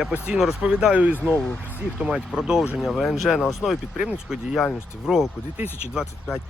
Я постійно розповідаю і знову всі, хто мають продовження ВНЖ на основі підприємницької діяльності в року 2025,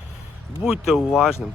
будьте уважним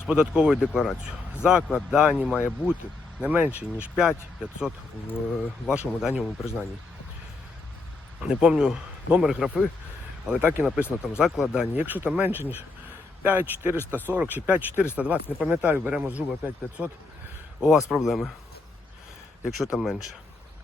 з податковою декларацією. Заклад дані має бути не менше, ніж 5500 в вашому даному признанні. Не пам'ятаю номер графи, але так і написано там заклад дані. Якщо там менше, ніж 5440 чи 5420, не пам'ятаю, беремо зруба 5500, у вас проблеми, якщо там менше.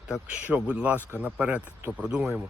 Так що, будь ласка, наперед то продумаємо,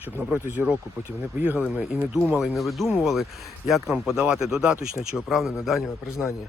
щоб на протязі року потім не поїхали ми і не думали, і не видумували, як нам подавати додаточне чи оправдане дані признання.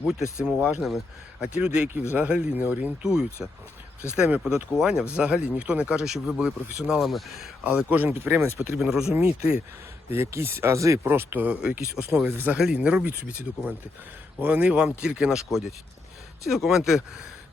Будьте з цим уважними. А ті люди, які взагалі не орієнтуються в системі податкування, взагалі ніхто не каже, щоб ви були професіоналами, але кожен підприємець потрібен розуміти якісь ази, просто якісь основи. Взагалі не робіть собі ці документи. Вони вам тільки нашкодять. Ці документи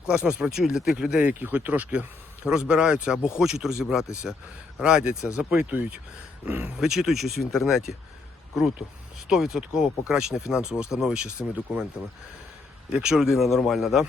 класно спрацюють для тих людей, які хоч трошки розбираються або хочуть розібратися, радяться, запитують, вичитують щось в інтернеті. Круто. 100% покращення фінансового становища з цими документами. Якщо людина нормальна, да?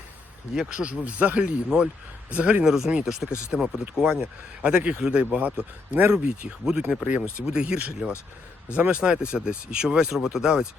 Якщо ж ви взагалі ноль, взагалі не розумієте, що таке система оподаткування, а таких людей багато, не робіть їх, будуть неприємності, буде гірше для вас. Замиснайтеся десь, і щоб весь роботодавець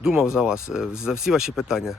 думав за вас, е, за всі ваші питання.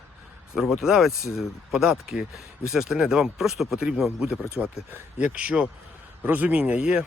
Роботодавець, е, податки і все остальне, де вам просто потрібно буде працювати. Якщо розуміння є,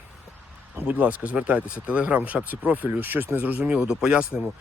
будь ласка, звертайтеся, телеграм в шапці профілю, щось незрозуміло, допояснимо.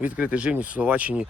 Відкрити живність в Словаччині.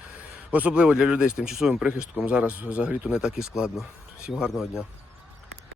Особливо для людей з тимчасовим прихистком зараз взагалі то не так і складно. Всім гарного дня.